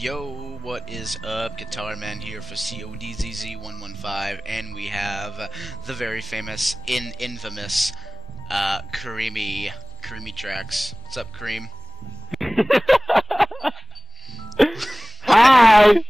Yo, what is up? Guitar Man here for CODZC115, and we have the very famous, in infamous, uh, Creamy, Creamy Tracks. What's up, Cream? Hi.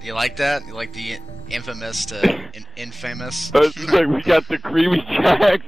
You like that? You like the infamous to in infamous? Uh, It's like we got the creamy tracks.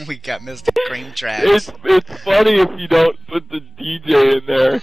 we got Mr. Cream Tracks. it's it's funny if you don't put the DJ in there.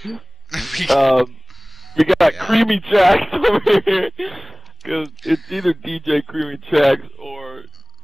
We- Um, we got Yeah. creamy tracks over here because it's either DJ creamy tracks or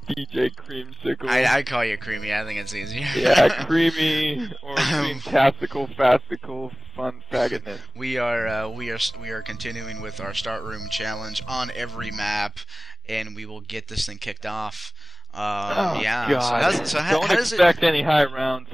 DJ creamsicle. I, I call you Creamy. I think it's easier. yeah, creamy or creamtastical, fastical, fun faggotness. We are uh, we are we are continuing with our start room challenge on every map, and we will get this thing kicked off. Um, Oh yeah. God! So, so how, don't how expect any high rounds.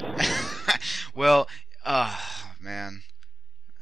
well, uh, man.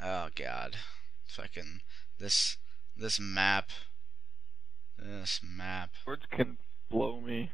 Oh God. Fucking this this map. This map. Words can blow me.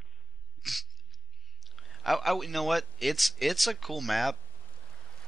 I, I you know what? It's it's a cool map,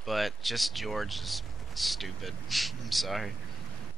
but just George is stupid. I'm sorry.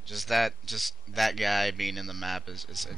Just that just that guy being in the map is is a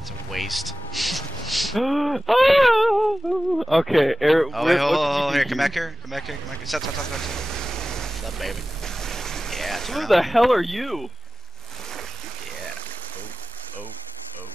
it's a waste. Oh, okay, Eric. Oh, wait, hold, hold, hold, here, come back here, come back here, come back here. Stop, stop, stop, stop. Up, baby? Yeah, Who the hell are you? Yeah. Oh, oh, oh.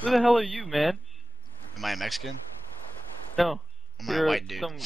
Who the hell are you, man? Am I a Mexican? No, Am I a white dude? some.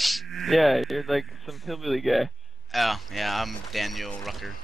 Yeah, you're like some hillbilly guy. Oh, yeah, I'm Daniel Rucker.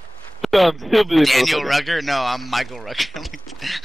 Some hillbilly. Daniel. Rucker? No, I'm Michael Rucker.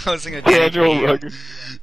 I was thinking of Daniel DeVito. Rucker.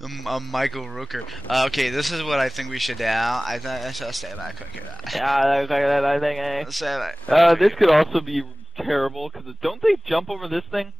I'm, I'm Michael Rooker. Uh, okay, this is what I think we should do. I think I should stay back. Okay, Yeah, I think. eh. Let's say. Uh, this could also be terrible because don't they jump over this thing?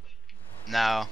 No.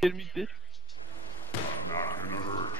Kidding me, bitch? Not gonna hurt.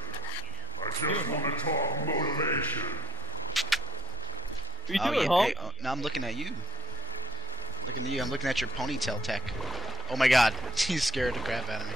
I just wanna talk motivation. What are you oh, doing, yeah. huh? Hey, oh, no, I'm looking at you. Looking at you. I'm looking at your ponytail tech. Oh my god. He's scared the crap out of me.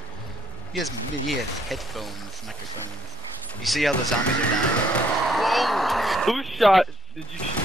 He has, he has headphones, microphones. You see how the zombies are dying? Who shot? Did you shoot?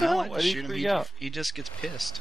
No, No, why just did shoot you him. He, out? he just gets pissed.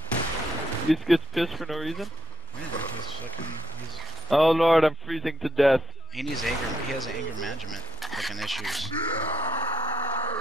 He just gets pissed for no reason. Yeah, he's fucking, he's, Oh lord, I'm freezing to death. he needs anger. He has anger management fucking issues.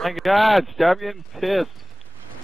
My god, stop getting pissed.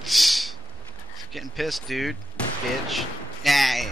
He's getting pissed, dude. Bitch. Yeah,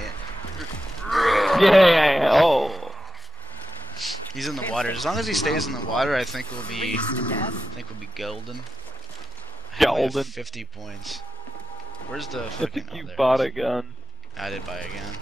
yeah, yeah. Oh. He's in the water. As long as he stays in the water, I think we'll be. I think we'll be golden. I only have Golden. Fifty points. Where's the I fucking? think oh, you bought a gun. I did buy a gun.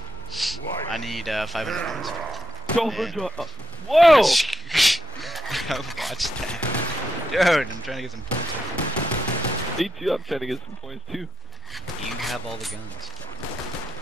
I need uh, 500 points. Don't Yeah. go- uh, Whoa! Watch that, dude. I'm trying to get some points. Me too, I'm trying to get some points too. You have all the guns.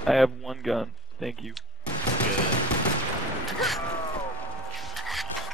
I have one gun. Thank you. Good.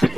Fuck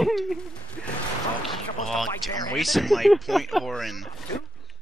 you. Oh, damn, I'm wasting my point Horan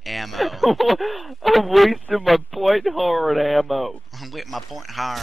ammo. I'm wasting my point hard ammo. I'm with my point hard.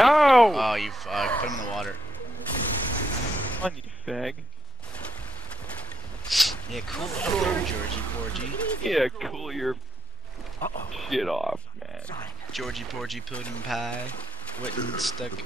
Ow! Oh, you fuck. Uh, put him in the water. Come on, you fag. Yeah, cool Georgie Porgy. Yeah, cool your shit off, man. Georgie Porgy pudding pie. Whitten stuck it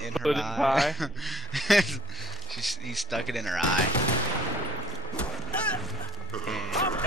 in her Pudding eye. She's, he stuck it in her eye.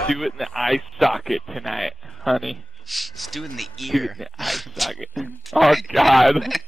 Do it in the eye socket tonight, honey. The Do it in ear. the eye socket. Oh god.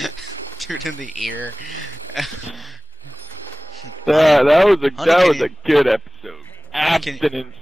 Do it in the ear. That, uh, that was a Honey, that was you- a good episode. Honey, can you- Abstinence.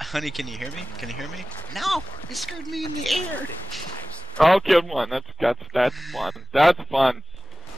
Honey, can you hear me? Can you hear me? No, it screwed me in the ear. Oh, good one. That's that's that's fun. That's fun.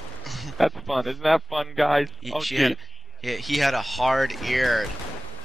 That's fun. Isn't that fun, guys? He, oh, had, he, he had a hard ear.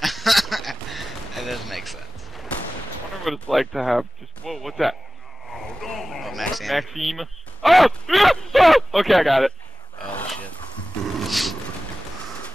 that doesn't make sense. I wonder what it's like to have just. Whoa, what's that? Oh, Max Am- Maxime. Oh! oh! Okay, I got it. Oh shit.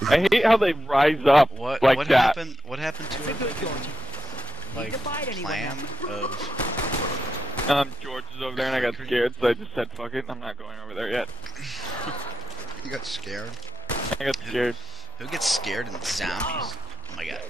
I hate how they rise up What like what that. happened? What happened to her? Like plan of Um, George is over there, and I got scared, so I just said, "Fuck it, I'm not going over there yet." you got scared. I got scared. Who gets scared in the zombies? Oh my god.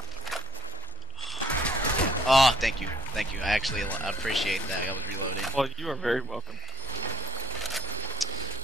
Oh, thank you, thank you. I actually appreciate that. I was reloading. Well, you are very welcome.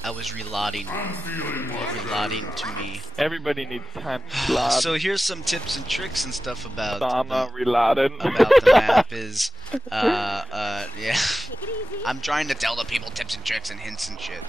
I was reloading. I'm feeling much Reloading to me. Everybody needs time to slide. So here's some tips and tricks and stuff about Osama reloading. about the map is, uh, uh, yeah. I'm trying to tell the people tips and tricks and hints and shit.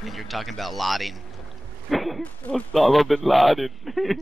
And you're talking about lotting. Osama bin Laden.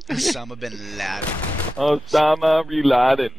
Osama bin Laden. Osama reloaded.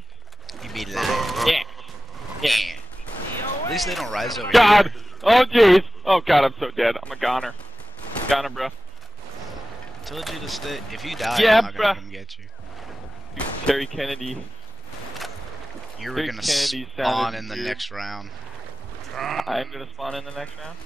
You be lying. Yeah. Yeah. At least they don't rise over God. here. Oh jeez. Oh god, I'm so dead. I'm a goner. Goner, bro. Told you to stay. If you die, Yeah, I'm not gonna bruh. come get you. Dude, Terry Kennedy. You were Big gonna Kennedy spawn in the weird. next round. I'm gonna spawn in the next round.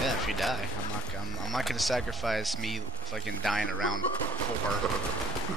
Yeah, if you die, I'm not. I'm, I'm not gonna sacrifice me fucking dying around four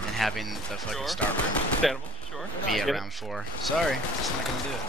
and having the fucking Sure. start room Sure. be at get it. round four. Sorry, just not gonna do it.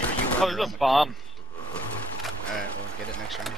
You're, you Oh, there's a bomb. Alright, we'll get it next round.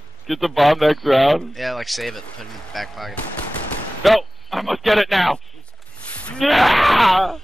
get the bomb next round. Yeah, like save it, put it in the back pocket. No, I must get it now. Yeah!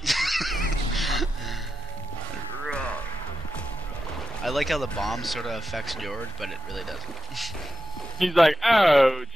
I like how the bomb sort of affects George, but it really doesn't. He's like, ouch.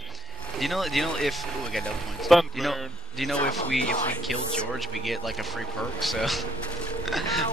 Do you know? Do you know if? Ooh, I got no points. Sunburn. Do you know? Do you know if we if we kill George, we get like a free perk? So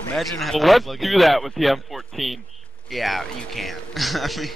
imagine how. Well, let's do that with the M14. Yeah, you can. I mean,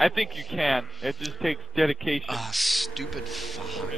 I think you can. It just takes dedication. ah, stupid fog.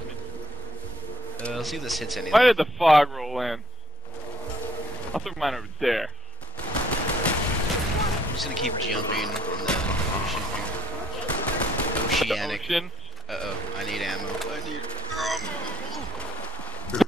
Uh, let's see if this hits anything. Why did the fog roll in? I'll throw mine over there. I'm just gonna keep jumping in the ocean here. Oceanic. Ocean. Uh oh, I need ammo. I need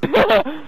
ammo.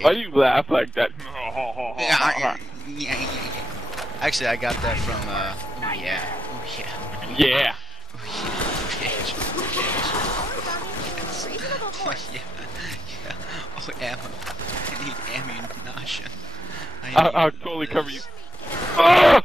Why do you laugh like that? Yeah, I- yeah, yeah, yeah. Actually, I got that from, uh, ooh, yeah. Ooh, yeah. yeah. Ooh, yeah. Oh, yeah. Yeah. Oh, ammo. I need ammunition. I I'll, I'll totally cover you. Ah!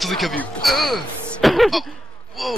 Totally cover you. Ugh. Oh, whoa.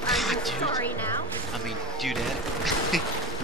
God, dude. Sorry now. I mean, do that.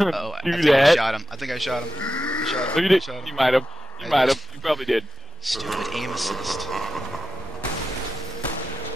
oh, I, I Do think I shot him. I think I shot him. I shot him. Look at I shot him. You might have. You I might did. have. You probably did. Stupid aim assist.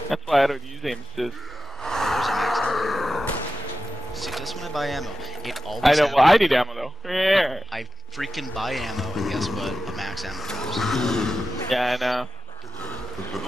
That's why I don't use aim assist. Oh, there's a max. See, just when I buy ammo, it always I know. Well, I need ammo though. Yeah. I freaking buy ammo, and guess what? A max ammo comes. Yeah, I know.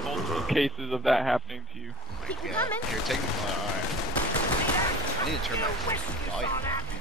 Multiple cases of that happening to you. Oh my god. Here, take me. Alright. I need to turn my volume here.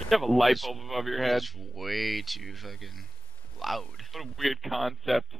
You have a light bulb above your head. is way too fucking loud. What a weird concept.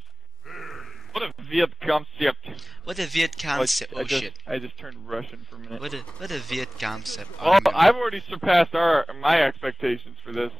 What a weird concept. What a weird concept. I Oh just, shit. I just turned Russian for a minute. What a what a weird concept. Oh, Well, I've already surpassed our my expectations for this.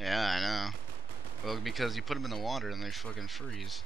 Yeah, I know. Well, because you put them in the water and they fucking freeze.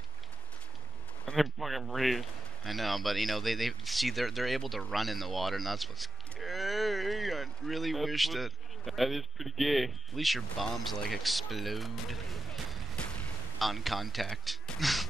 And they fucking breathe. I know, but you know they they see they're they're able to run in the water, and that's what's. Gay. I really That's wish that That is pretty gay. at least your bombs like explode on contact.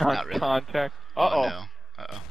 On Not really. contact. Uh Oh oh. no. Uh oh.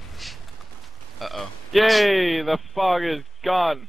Uh oh. Yay! The fog is gone.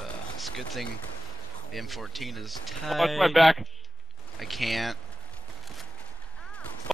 Uh, it's a good thing the M14 is tight. Watch my back. I can't.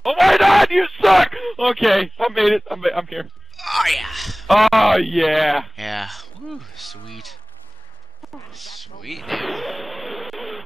Oh my god, you suck! Okay, I made it. I'm, I'm here. Oh yeah. Oh yeah. Yeah. Woo. Sweet. Sweet, dude.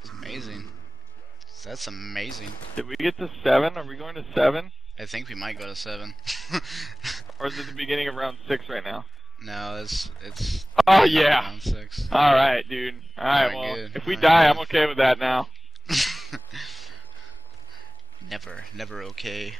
It's amazing. That's amazing. Did we get to seven? Are we going to seven? I think we might go to seven. Or is it the beginning of round six right now? No, it's it's. Oh, yeah. Six. Alright, dude. Alright, Alright, well, good. if we die, good. I'm okay with that now. never, never okay.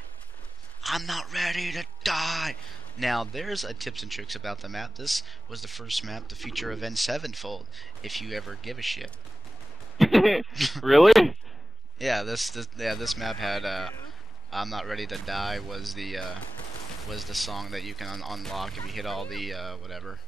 I'm not ready to die. Now, there's a tips and tricks about the map. This was the first map to feature Avenged Sevenfold, if you ever give a shit. really? Yeah, this, this yeah this map had uh, "I'm Not Ready to Die" was the uh, was the song that you can un- unlock if you hit all the uh, whatever.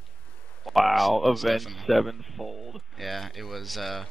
Wow, Avenged Sevenfold. Yeah, it was uh,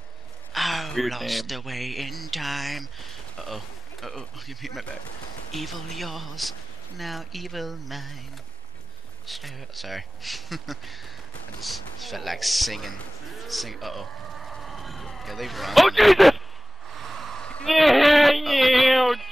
oh Weird lost name. away in time. Uh oh, uh oh, you hit my back. Evil yours, now evil mine. Sir- Sorry. I just felt like singing. Sing. Uh oh. Yeah, they've run. Oh Jesus! Yeah,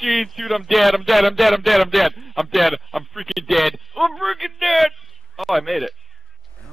jeez, dude, I'm dead, I'm dead, I'm dead, I'm dead, I'm dead, I'm dead, I'm freaking dead, I'm freaking dead! Oh, I made it.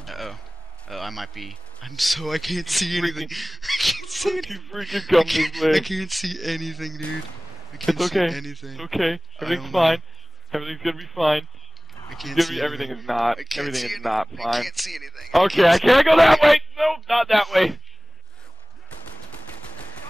Uh oh. Oh, I might be. I'm so I can't see anything. I can't see anything. freaking I come can't, I can't see anything, dude. I can't It's see okay. anything. It's okay. Everything's fine. Everything's gonna be fine. I can't see everything is not. I can't Everything see is not I can't see anything. Okay, I can't go that way. No, not that way.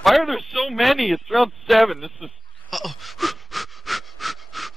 Why are there so many? It's round seven. This is Uh oh.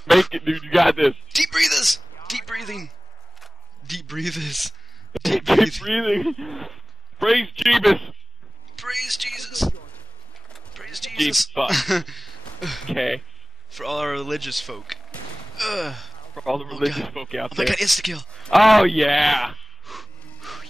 make it, dude. You got this. Deep breathers. Deep breathing. Deep breathers. Deep breathing. breathing. Praise Jesus. Praise Jesus. Praise Deep Jesus. fuck. Okay. For all our religious folk. Ugh. For all the religious God. folk out Oh my there. god, insta kill. Oh yeah.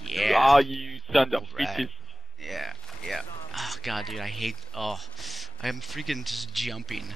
Yeah. Oh, you sons of Alright. bitches. Yeah, yeah. Oh god, dude, I hate. Oh, I am freaking just jumping.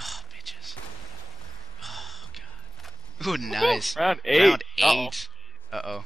Oh, bitches. Oh god. Ooh, nice. Round eight. Round Uh-oh. eight. Uh oh.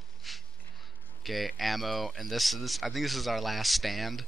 Okay, ammo, and this is. This I think this is our last stand.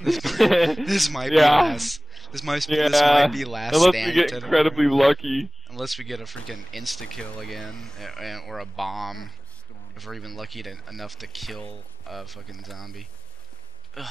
This might be Yeah. last. This might. Yeah. This might be last Unless stand. we get to- incredibly lucky. Unless we get a freaking insta kill again, or a bomb, if we're even lucky to, enough to kill a fucking zombie. Ugh.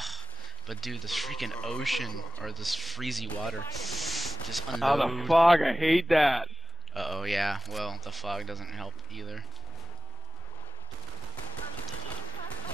But dude, this freaking ocean or this freezy water, just Oh, the fog. I hate that. Uh oh, yeah. Well, the fog doesn't help either.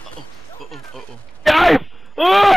Uh oh, uh oh, uh oh. Guys! Run!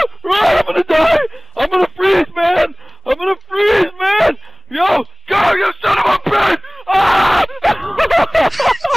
I'm gonna die! I'm gonna freeze, man! I'm gonna freeze, man! Yo! Go, you son of a bitch! Ah!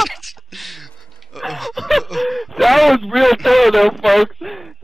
that was real tornado, folks.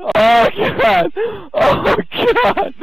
Oh god! Oh god!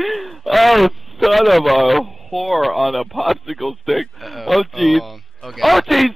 Oh son of a whore on a popsicle stick! Uh Oh jeez! Oh, oh Oh god. jeez!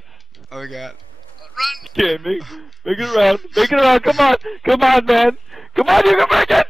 Oh god. Run! Okay, make, make it around. Make it around. Come on. Come on, man. Come on, you can make it.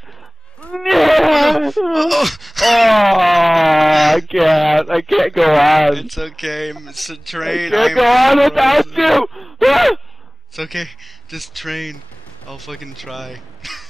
Yeah. Oh, Oh, I can't. I can't go on. it's okay. It's a I train. can't I'm go on without you. It's okay. Just train. I'll fucking try.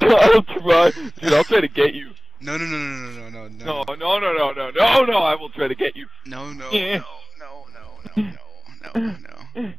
I'll try. Dude, I'll try to get you. No, no, no, no, no, no, no, No, no, no, no, no, no, no. I will try to get you. no, no, Yeah. no, no, no, no, no, no, no.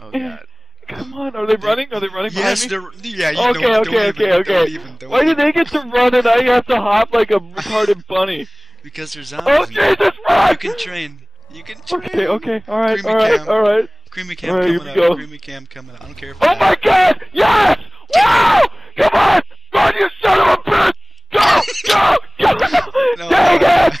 Oh god. Come on. Are they running? Are they running Yes, behind me? they're. Yeah, you Okay, don't, okay, don't okay, even, okay. Don't even, don't Why do they get to run and I have to hop like a retarded bunny? Because there's Oh, zombies. there. Jesus, run! You can train. You can train. Okay, okay, alright, alright, alright. Creamy cam Alright, coming we out. go. Creamy cam coming out. I don't care if. Oh I my god! Yes! Wow! Come on! Run, you son of a bitch! Go! Go! Go! No. Dang it!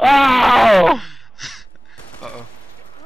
Ow! Uh oh.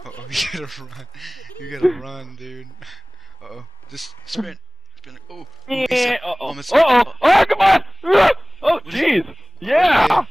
Uh oh. You gotta run. You gotta run, dude. Uh oh. Just sprint. Sprint. Oh. oh, he's Yeah, uh-oh. Uh-oh! Oh, come on! Oh, jeez! Yeah!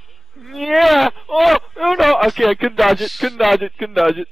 Yeah! Oh, no, no! Okay, I couldn't dodge it, couldn't dodge it, couldn't dodge it.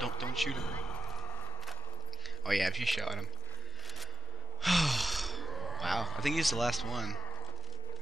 Don't don't shoot him. Oh yeah, if you shot him. wow, I think he's the last one.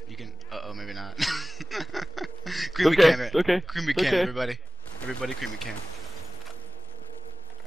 You can. Uh oh, maybe not. creamy Okay, cam okay, Creamy cam, okay. everybody. Everybody, creamy cam.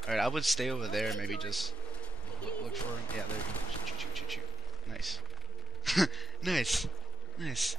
All right, I would stay over there. Maybe just look, look for him. Yeah, there you go. Shoot, shoot, shoot, shoot, shoot. Nice. nice. Nice.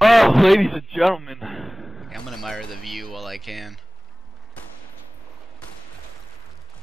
Oh, ladies and gentlemen. Yeah, I'm gonna admire the view while I can.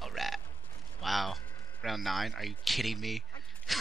Alright. Wow. Round 9? Are you kidding me?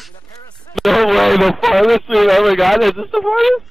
No way, the farthest we've ever got. Is this the farthest?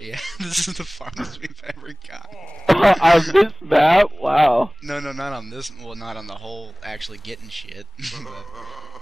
Yeah, this is the farthest we've ever got. on this map? Wow. No, no, not on this. Well, not on the whole actually getting shit. but,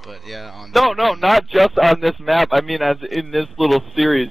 but yeah, on. No, no, not just on this map. I mean, as in this little series,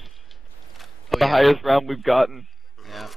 Oh, the yeah. highest round we've gotten. Yeah.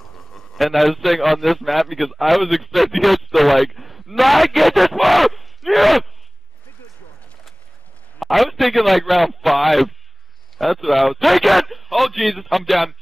And I was saying on this map because I was expecting us to like not get this far. Yeah. I was thinking like round five. That's what I was thinking. Oh Jesus, I'm down.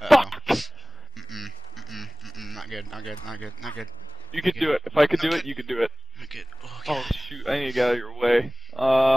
Uh-oh. Fuck. Mm-mm, mm-mm, mm-mm, not good, not good, not good, not good, You could do it. If I could do it, you could do it. Not good. Oh, Oh shoot, I need to get out of your way. Uh.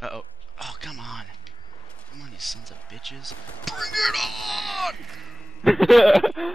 Uh-oh. Oh, come on. Come on, you sons of bitches. Bring it on!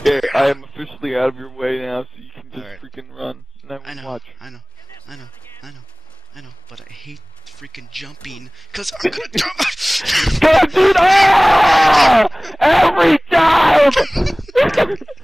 okay, I am officially out of your way now, so you can just Alright. freaking run. And I will I know, watch. I know, I know. I know, I know, but I hate freaking jumping because I'm gonna jump. God, dude, ah! Every time!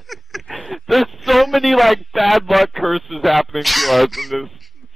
There's so many, like, bad luck curses happening to us in this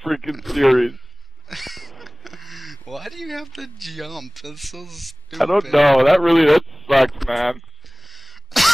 freaking series. Why do you have to jump? That's so stupid. I don't know. That really, that sucks, man. I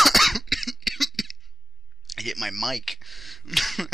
hit my mic.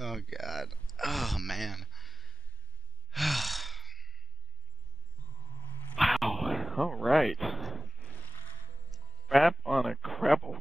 oh god. Oh man. Wow. All right. Crap on a crapple.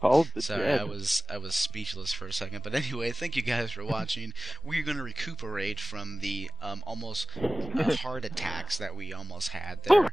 Called Sorry, dead. I was I was speechless for a second, but anyway, thank you guys for watching. We're gonna recuperate from the um, almost uh, heart attacks that we almost had there.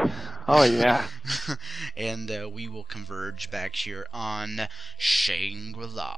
Oh yeah. and uh, we will converge back here on Shangri-La.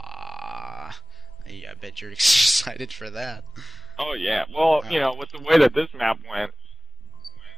Yeah, I bet you're excited for that. Oh yeah. Well, you know, with the way that this map went,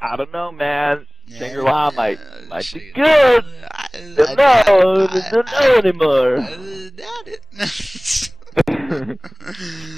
I don't know, man. Shangri-La might Uh, might Shang- be good. I, Don't know. Don't know anymore. I doubt it. Yeah.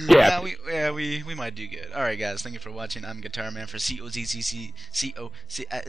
yeah, we yeah we we might do good. All right, guys, thank you for watching. I'm Guitar Man for C O Z C C C O C uh,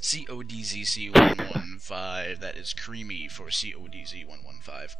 C O D Z C one one five. That is Creamy for C O D Z one one five.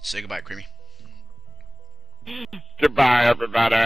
Say goodbye, Creamy. Goodbye, everybody.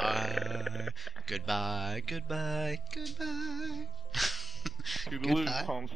Bye. Goodbye. Goodbye. Goodbye. Toodaloo, Goodbye. home.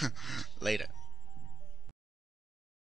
Later.